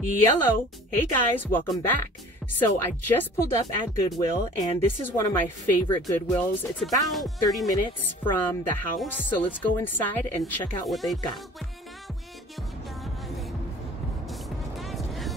Yellow. Hey guys, welcome back. So I just pulled up at Goodwill and this is one of my favorite Goodwills. It's about 30 minutes from the house. So let's go inside and check out what they've got.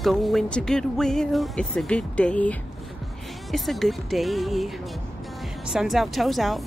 Going to Goodwill, it's a good day. It's a good day. Sun's out, toes out.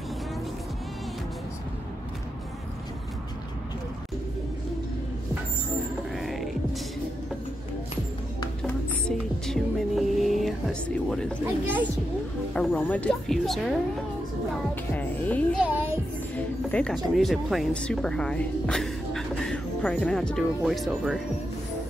See too many. Let's see, what is this? Aroma diffuser. Okay. They got the music playing super high. Probably gonna have to do a voiceover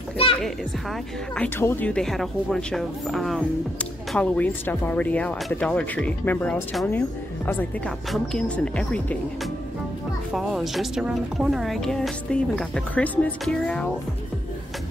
because it is high. I told you they had a whole bunch of um, Halloween stuff already out at the Dollar Tree. Remember I was telling you? I was like, they got pumpkins and everything. Fall is just around the corner, I guess. They even got the Christmas gear out.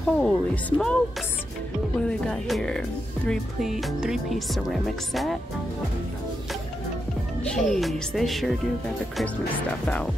Holy smokes. What do they got here? Three, ple three piece ceramic set. Jeez, they sure do got the Christmas stuff out.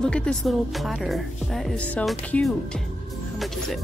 Look at this little platter. That is so cute. How much is it?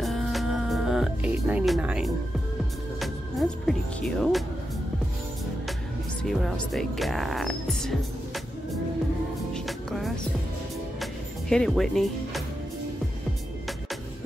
Uh, $8.99. That's pretty cute. Let's see what else they got. Glass. Hit it, Whitney.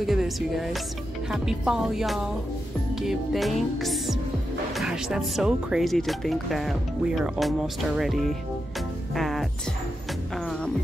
Look at this, you guys. Happy fall, y'all. Give thanks. Gosh, that's so crazy to think that we are almost already at um,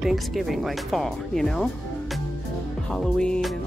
Thanksgiving, like fall, you know? Halloween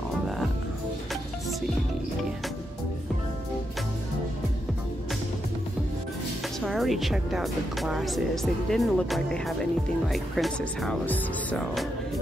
already checked out the glasses. They didn't look like they have anything like Princess House, so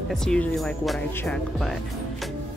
that's usually like what I check, but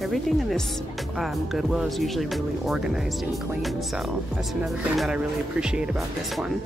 everything in this um, Goodwill is usually really organized and clean, so that's another thing that I really appreciate about this one.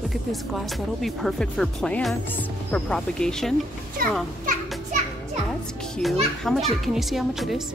Look at this glass, that'll be perfect for plants, for propagation. Huh. That's cute. How much, can you see how much it is?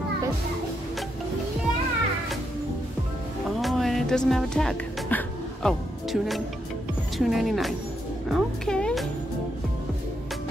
It doesn't have a tag. oh, $2.99. Okay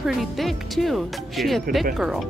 pretty thick too. She a thick girl.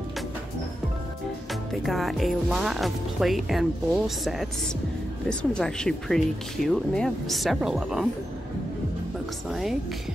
They got a lot of plate and bowl sets. This one's actually pretty cute and they have several of them. Looks like.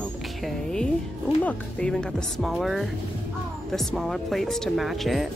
Okay. Oh look, they even got the smaller the smaller plates to match it.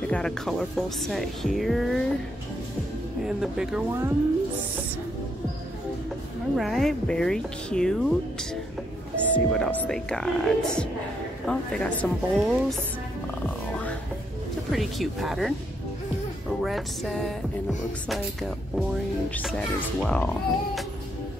They got a colorful set here and the bigger ones. All right, very cute see what else they got. Oh, they got some bowls. Oh, it's a pretty cute pattern. A red set, and it looks like an orange set as well.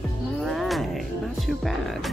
All right, not too bad.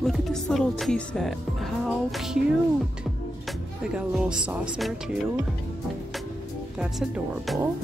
Look at this little tea set. How cute. They got a little saucer too. That's adorable.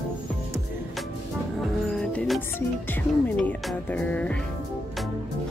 Uh, didn't see too many other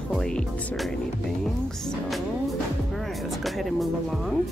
plates or anything. So, all right, let's go ahead and move along.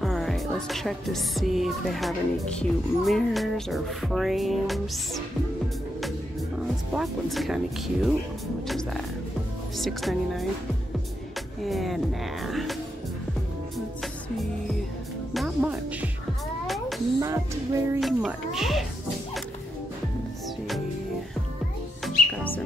All right, let's check to see if they have any cute mirrors or frames. Oh, this black one's kind of cute. Which is that? $6.99. And nah. Much.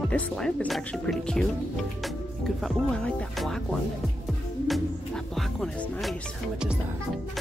This lamp is actually pretty cute. You could find, oh, I like that black one. That black one is nice. How much is that?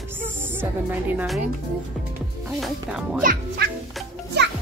$7.99. I like that one.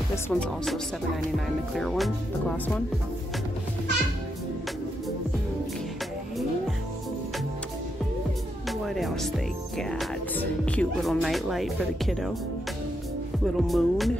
This one's also $7.99, the clear one, the glass one. What else they got? Cute little nightlight for the kiddo. Little moon.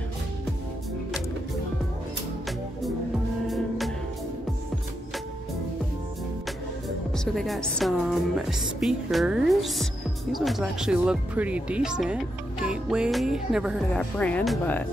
So they got some speakers. These ones actually look pretty decent. Gateway, never heard of that brand, but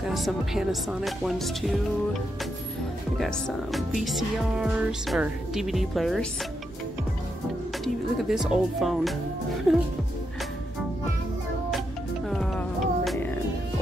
got some Panasonic ones too. We got some VCRs or DVD players. Look at this old phone.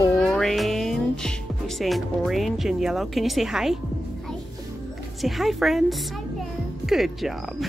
Orange. You're saying orange and yellow. Can you say hi? Hi. Say hi friends. Good job.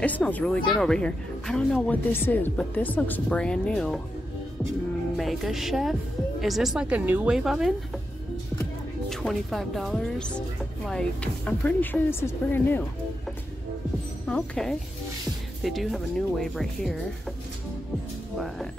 It smells really good over here. I don't know what this is, but this looks brand new. Mega Chef. Is this like a NuWave oven? $25. Like, I'm pretty sure this is brand new. Okay. They do have a NuWave right here. But,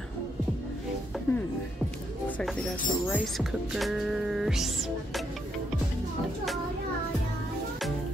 like they got some rice cookers.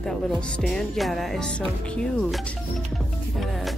That little stand. Yeah, that is so cute. You got a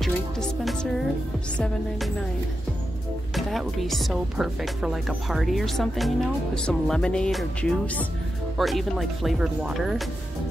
drink dispenser, $7.99 that would be so perfect for like a party or something, you know, with some lemonade or juice or even like flavored water,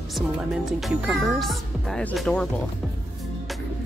some lemons and cucumbers. That is adorable.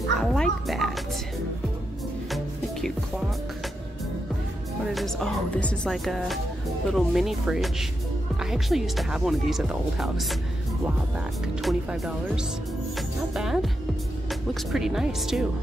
I like that. A cute clock. This? Oh, this is like a little mini fridge. I actually used to have one of these at the old house a while back. $25. Not bad. Looks pretty nice too.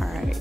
All right,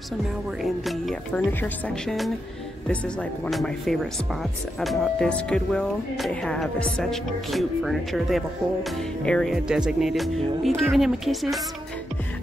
so now we're in the furniture section. This is like one of my favorite spots about this Goodwill. They have such cute furniture. They have a whole area designated. Are you giving him a kisses?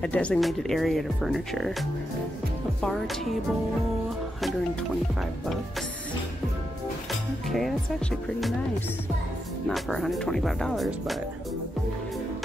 A designated area to furniture. A bar table, 125 bucks. Okay, that's actually pretty nice. Not for $125, but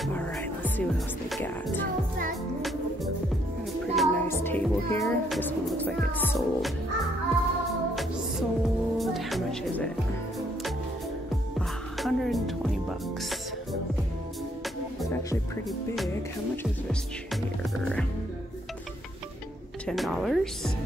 all right, let's see what else they got Pretty nice table here. This one looks like it's sold. Sold, how much is it? 120 bucks. It's actually pretty big. How much is this chair? $10.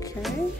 Okay.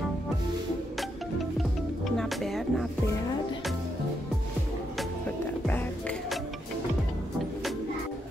Not bad, not bad. Put that back.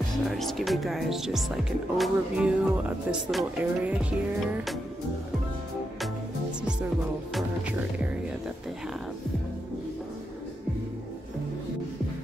So I'll just give you guys just like an overview of this little area here. This is their little furniture area that they have.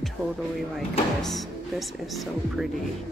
Totally like this. This is so pretty.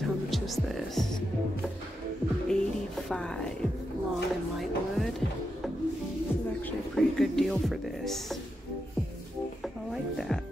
How much is this? 85 long and light wood. This is actually a pretty good deal for this. I like that.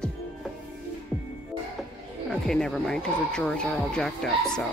Okay, never mind, because the drawers are all jacked up, so.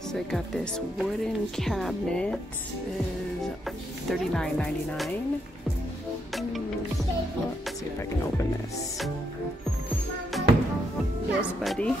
So I got this wooden cabinet, is $39.99. Mm, let's see if I can open this. Yes, buddy.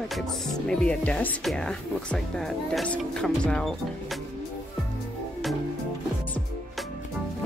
Like it's maybe a desk, yeah. Looks like that desk comes out.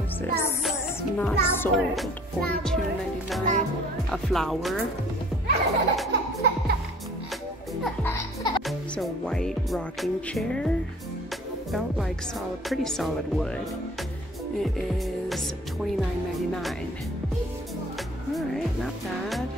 Is this? Not sold, $42.99 a flower. It's a white rocking chair. Felt like solid, pretty solid wood. It is $29.99. Alright, not bad.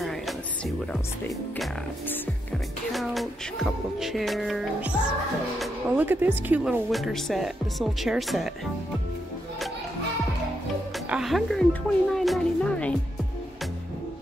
Alright, let's see what else they've got. Got a couch, couple chairs. Oh, look at this cute little wicker set, this little chair set. $129.99.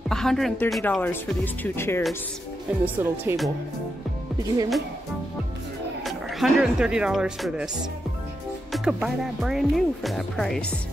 $130 for these two chairs and this little table. Did you hear me? $130 for this. You could buy that brand new for that price.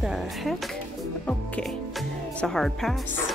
The heck? Okay. It's a hard pass.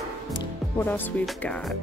What else we've got?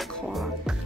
Clock.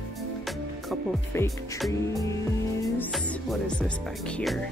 Couple fake trees. What is this back here?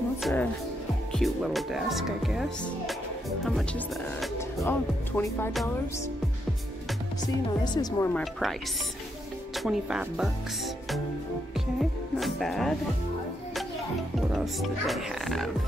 What's a cute little desk, I guess. How much is that? Oh, $25? So, you know, this is more my price. 25 bucks. Okay, not bad. What else do they have?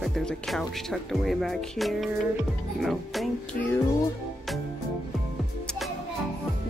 Looks like there's a couch tucked away back here. No, thank you.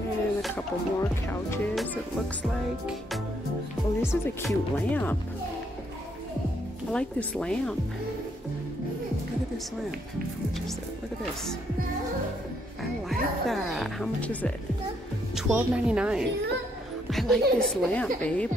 And a couple more couches, it looks like. Oh, this is a cute lamp. I like this lamp. Look at this lamp. How much is it? Look at this. I like that. How much is it? $12.99. I like this lamp, babe.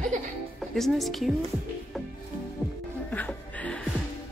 Isn't this cute?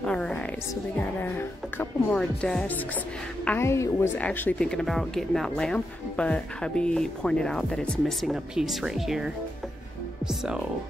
Alright, so they got a couple more desks. I was actually thinking about getting that lamp, but hubby pointed out that it's missing a piece right here. So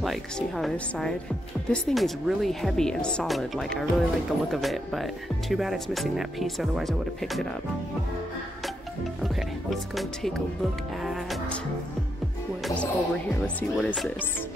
Like, see how this side, this thing is really heavy and solid. Like, I really like the look of it, but too bad it's missing that piece. Otherwise, I would have picked it up. Okay, let's go take a look at what is over here. Let's see, what is this?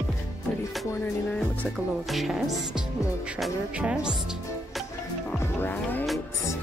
$34.99. Looks like a little chest, a little treasure chest. All right.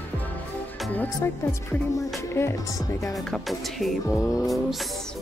Looks like that's pretty much it. They got a couple tables.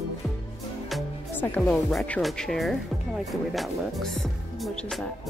It's like a little retro chair. I like the way that looks. How much is that?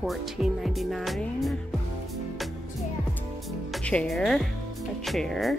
$14.99. Chair. A chair.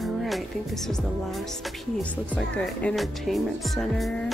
Alright, I think this is the last piece. Looks like an entertainment center.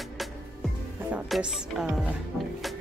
This uh,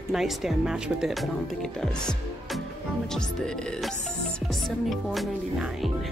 nightstand match with it, but I don't think it does. How much is this? $74.99.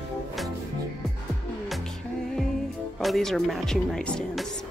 Oh, these are matching nightstands.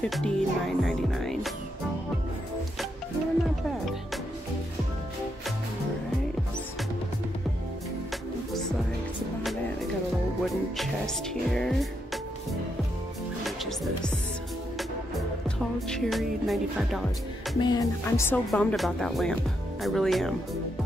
$59.99. They're not bad. Looks like it's about it. I got a little wooden chest here. How much is this? Tall cherry, $95. Man, I'm so bummed about that lamp. I really am.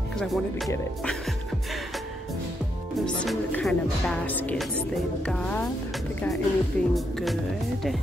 Because I wanted to get it. Let's see what kind of baskets they've got. They got anything good.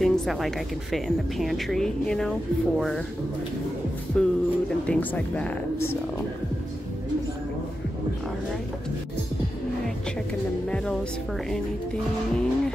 Things that like I can fit in the pantry, you know, for food and things like that. So, all right. All right, checking the metals for anything.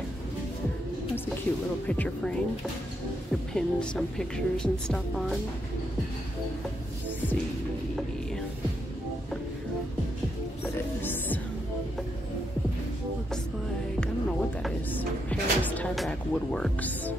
That's a cute little picture frame. You pin some pictures and stuff on. Woodworks.